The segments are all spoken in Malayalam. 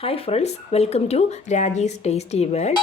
Hi friends welcome to Raji's tasty world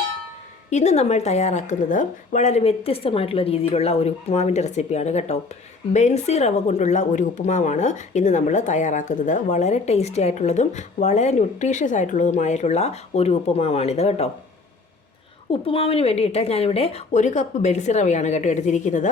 ഇന്ന് നമ്മൾ തയ്യാറാക്കുന്നത് വളരെ വ്യത്യസ്തമായിട്ടുള്ള രീതിയിലുള്ള ഒരു ഉപ്പുമാവിന്റെ റെസിപ്പിയാണ് കേട്ടോ. ബെൻസി റവ കൊണ്ടുള്ള ഒരു ഉപ്പുമാവാണ് ഇന്ന് നമ്മൾ തയ്യാറാക്കുന്നത്. വളരെ ടേസ്റ്റി ആയിട്ടുള്ളതും വളരെ ന്യൂട്രീഷ്യസ് ആയിട്ടുള്ളതുമായിട്ടുള്ള ഒരു ഉപ്പുമാവാണിത് കേട്ടോ. ഉപ്പുമാവിന് വേണ്ടിയിട്ട് ഞാനിവിടെ ഒരു കപ്പ് ബെൻസി റവയാണ് കേട്ടോ എടുത്തിരിക്കുന്നത്.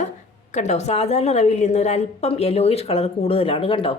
കണ്ടോ സാധാരണ റവയിൽ നിന്ന് ഒരു അല്പം യെല്ലോയിഷ് കളർ കൂടുതലാണ് കണ്ടോ.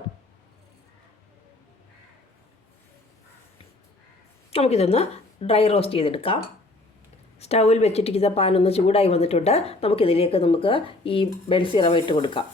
നമുക്കിതൊന്ന് ഡ്രൈ റോസ്റ്റ് ചെയ്തെടുക്കാം. സ്റ്റൗവിൽ വെച്ചിട്ടിരിക്കുന്ന പാൻ ഒന്ന് ചൂടായി വന്നിട്ടുണ്ട്. നമുക്കിതിലേക്ക് നമുക്ക് ഈ ബെൻസി റവ ഇട്ട് കൊടുക്കാം.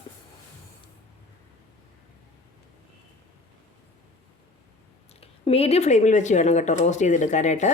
മീഡിയം ഫ്ലെയിമിൽ വെച്ച് വേണം കേട്ടോ റോസ്റ്റ് ചെയ്തെടുക്കാനായിട്ട്.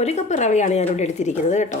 ഒരു കപ്പ് റവയാണ് ഞാനിവിടെ എടുത്തിരിക്കുന്നത് കേട്ടോ.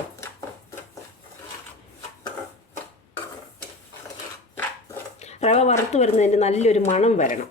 റവ വറുത്ത് വരുന്നതിന്റെ നല്ലൊരു മണം വരണം.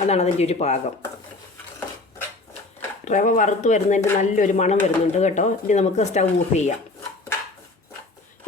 അതാണ് അതിന്റെ ഒരു പാകം. റവ വറുത്ത് വരുന്നതിന്റെ നല്ലൊരു മണം വരുന്നുണ്ട് കേട്ടോ. ഇനി നമുക്ക് സ്റ്റൗ ഓഫ് ചെയ്യാം.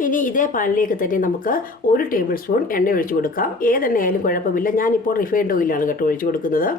ഇനി ഇതേ പാനിലേക്ക് തന്നെ നമുക്ക് ഒരു ടേബിൾ സ്പൂൺ എണ്ണ ഒഴിച്ചു കൊടുക്കാം. ഏതെണ്ണ ആയാലും കുഴപ്പമില്ല. ഞാനിപ്പോൾ റിഫൈൻഡ് ഓയിലാണ് കേട്ടോ ഒഴിച്ചു കൊടുക്കുന്നത്.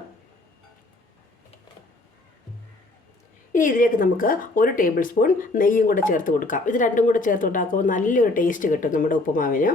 ഇനി ഇതിലേക്ക് നമുക്ക് ഒരു ടേബിൾ സ്പൂൺ നെയ്യും കൂടെ ചേർത്ത് കൊടുക്കാം. ഇത് രണ്ടും കൂടെ ചേർത്ത് ഉണ്ടാക്കുമ്പോൾ നല്ലൊരു ടേസ്റ്റ് കിട്ടും നമ്മുടെ ഉപ്പുമാവിന്.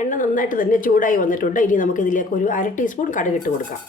എണ്ണ നന്നായിട്ട് തന്നെ ചൂടായി വന്നിട്ടുണ്ട്. ഇനി നമുക്കിതിലേക്ക് ഒരു അര ടീസ്പൂൺ കടുക് ഇട്ട് കൊടുക്കാം.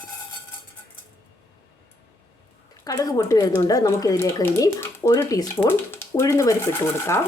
കടുക് പൊട്ടി വരുന്നുണ്ട്. നമുക്കിതിലേക്ക് ഇനി ഒരു ടീസ്പൂൺ ഉഴുന്ന് പരിപ്പ് ഇട്ട് കൊടുക്കാം.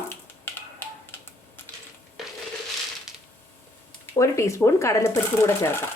ഒരു ടീസ്പൂൺ കടലപ്പരിപ്പും കൂടെ ചേർക്കാം.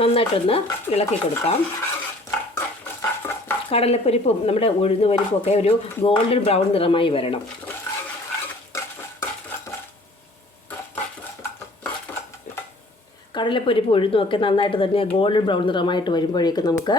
നന്നായിട്ടൊന്ന് ഇളക്കി കൊടുക്കാം. കടലപ്പരിപ്പും നമ്മുടെ ഉഴുന്ന് പരിപ്പും ഒക്കെ ഒരു ഗോൾഡൻ ബ്രൗൺ നിറമായി വരണം. കടലപ്പരിപ്പ് ഉഴുന്നുമൊക്കെ നന്നായിട്ട് തന്നെ ഗോൾഡൻ ബ്രൗൺ നിറമായിട്ട് വരുമ്പോഴേക്കും നമുക്ക്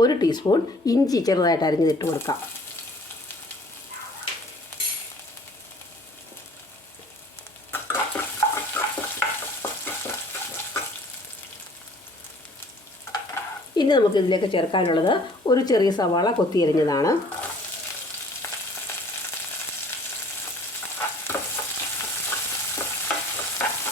ഒരു ടീസ്പൂൺ ഇഞ്ചി ചെറുതായിട്ട് അരിഞ്ഞിട്ട് കൊടുക്കാം. ഇനി നമുക്ക് ഇതിലേക്ക് ചേർക്കാനുള്ളത് ഒരു ചെറിയ സവാള കൊത്തിയരിഞ്ഞതാണ്.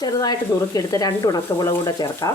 ചെറുതായിട്ട് നുറുക്കിയെടുത്ത് രണ്ട് ഉണക്കമുളക് കൂടെ ചേർക്കാം.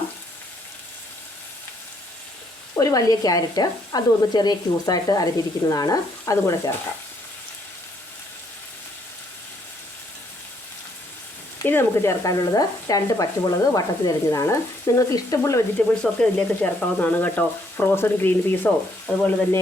ഒരു വലിയ ക്യാരറ്റ് അതൊന്ന് ചെറിയ ക്യൂസായിട്ട് അരഞ്ഞിരിക്കുന്നതാണ്. അതും കൂടെ ചേർക്കാം. ഇനി നമുക്ക് ചേർക്കാനുള്ളത് രണ്ട് പച്ചമുളക് വട്ടത്തിൽ അരിഞ്ഞതാണ്. നിങ്ങൾക്ക് ഇഷ്ടമുള്ള വെജിറ്റബിൾസ് ഒക്കെ ഇതിലേക്ക് ചേർക്കാവുന്നതാണ് കേട്ടോ. ഫ്രോസൺ ഗ്രീൻ പീസോ അതുപോലെ തന്നെ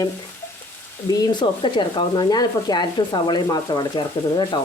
ബീൻസോ ഒക്കെ ചേർക്കാവുന്നതാണ്. ഞാനിപ്പോൾ ക്യാരറ്റും സവളയും മാത്രമാണ് ചേർക്കുന്നത് കേട്ടോ.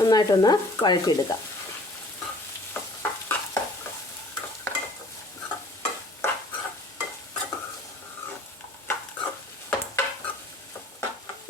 നന്നായിട്ടൊന്ന് വഴറ്റിയെടുക്കാം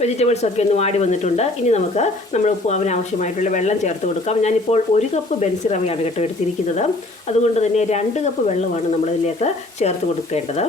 വെജിറ്റബിൾസ് ഒക്കെ ഒന്ന് വാടി വന്നിട്ടുണ്ട്. ഇനി നമുക്ക് നമ്മൾ ഉപ്പുമാവിന് ആവശ്യമായിട്ടുള്ള വെള്ളം ചേർത്ത് കൊടുക്കാം. ഞാനിപ്പോൾ ഒരു കപ്പ് ബെൻസി റവയാണ് കേട്ടോ എടുത്തിരിക്കുന്നത്. അതുകൊണ്ട് തന്നെ രണ്ട് കപ്പ് വെള്ളമാണ് നമ്മളിതിലേക്ക് ചേർത്ത് കൊടുക്കേണ്ടത്.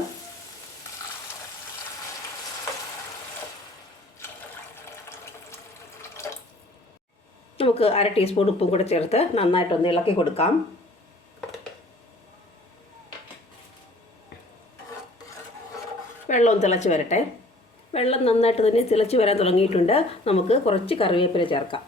നമുക്ക് അര ടീസ്പൂൺ ഉപ്പും കൂടെ ചേർത്ത് നന്നായിട്ടൊന്ന് ഇളക്കി കൊടുക്കാം. വെള്ളം തിളച്ച് വരട്ടെ. വെള്ളം നന്നായിട്ട് തന്നെ തിളച്ച് വരാൻ തുടങ്ങിയിട്ടുണ്ട്. നമുക്ക് കുറച്ച് കറിവേപ്പില ചേർക്കാം.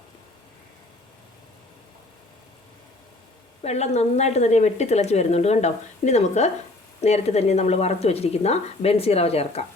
വെള്ളം നന്നായിട്ട് തന്നെ വെട്ടി തിളച്ച് വരുന്നുണ്ട് കണ്ടോ? ഇനി നമുക്ക് നേരത്തെ തന്നെ നമ്മൾ വറുത്ത് വെച്ചിരിക്കുന്ന ബെൻസീറവ ചേർക്കാം.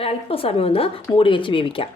ഒരല്പസമയം ഒന്ന് മൂടി വെച്ച് വേവിക്കാം.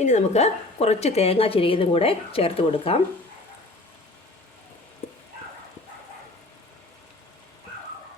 ഇനി നമുക്ക് കുറച്ച് തേങ്ങ ചിരിയതും കൂടെ ചേർത്ത് കൊടുക്കാം.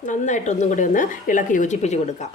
നന്നായിട്ടൊന്നും കൂടെ ഒന്ന് ഇളക്കി യോജിപ്പിച്ച് കൊടുക്കാം.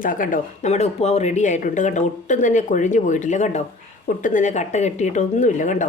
ഇതാ കണ്ടോ നമ്മുടെ ഉപ്പുമാവ് റെഡി ആയിട്ടുണ്ട് കണ്ടോ? ഒട്ടും തന്നെ കൊഴിഞ്ഞു പോയിട്ടില്ല കണ്ടോ? ഒട്ടും തന്നെ കട്ട കെട്ടിയിട്ടൊന്നുമില്ല കണ്ടോ?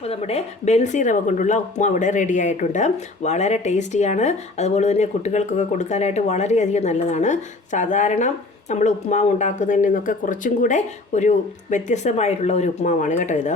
അപ്പോൾ നമ്മുടെ ബെൻസി റവ കൊണ്ടുള്ള ഉപ്മാ ഇവിടെ റെഡി ആയിട്ടുണ്ട്. വളരെ ടേസ്റ്റിയാണ്. അതുപോലെ തന്നെ കുട്ടികൾക്കൊക്കെ കൊടുക്കാനായിട്ട് വളരെയധികം നല്ലതാണ്. സാധാരണ നമ്മൾ ഉപ്പുമാവ് ഉണ്ടാക്കുന്നതിൽ നിന്നൊക്കെ കുറച്ചും കൂടെ ഒരു വ്യത്യസ്തമായിട്ടുള്ള ഒരു ഉപ്പുമാവാണ് കേട്ടോ ഇത്.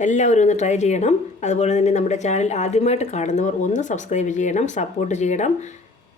എല്ലാവരും ഒന്ന് ട്രൈ ചെയ്യണം. അതുപോലെ തന്നെ നമ്മുടെ ചാനൽ ആദ്യമായിട്ട് കാണുന്നവർ ഒന്ന് സബ്സ്ക്രൈബ് ചെയ്യണം സപ്പോർട്ട് ചെയ്യണം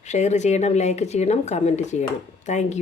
ഷെയർ ചെയ്യണം ലൈക്ക് ചെയ്യണം കമന്റ് ചെയ്യണം. താങ്ക്